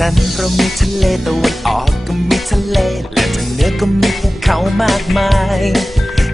นั้นเรามีทะเลตะวันออกก็มีทะเล และทางเหนือก็มีภูเขามากมาย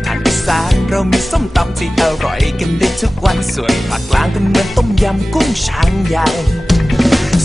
ทางอีสานเรามีส้มตำที่อร่อยกันได้ทุกวันส่วนภาคกลางก็เหมือนต้มยำกุ้งช้างใหญ่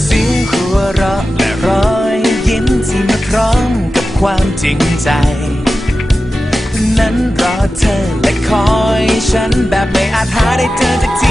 เสียงหัวเราะและรอยยิ้มที่มาพร้อมกับความจริงใจ นั้นรอเธอและคอยฉันแบบไม่อาจหาได้เจอจากที่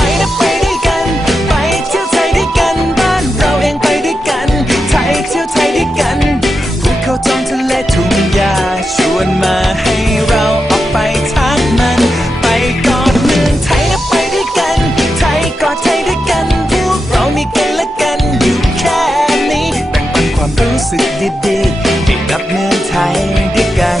ดีๆให้กับเมืองไทยด้วยกัน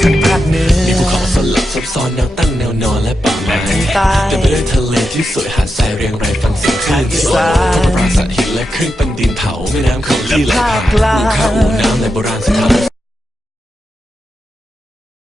ทั้งภาคเหนือมีภูเขาสลับซับซ้อนแนวตั้งแนวนอนและป่าไม้ทางใต้เต็มไปด้วยทะเลที่สวยหาดทรายเรียงรายฟังเสียงคลื่นอีสสาดนธรรมปราสาทหินและคลื่นเป็นดินเผาแม่น้ำเขาที่ไหลผ่านภาคกลางภูเขาน้ำในโบราณสถาน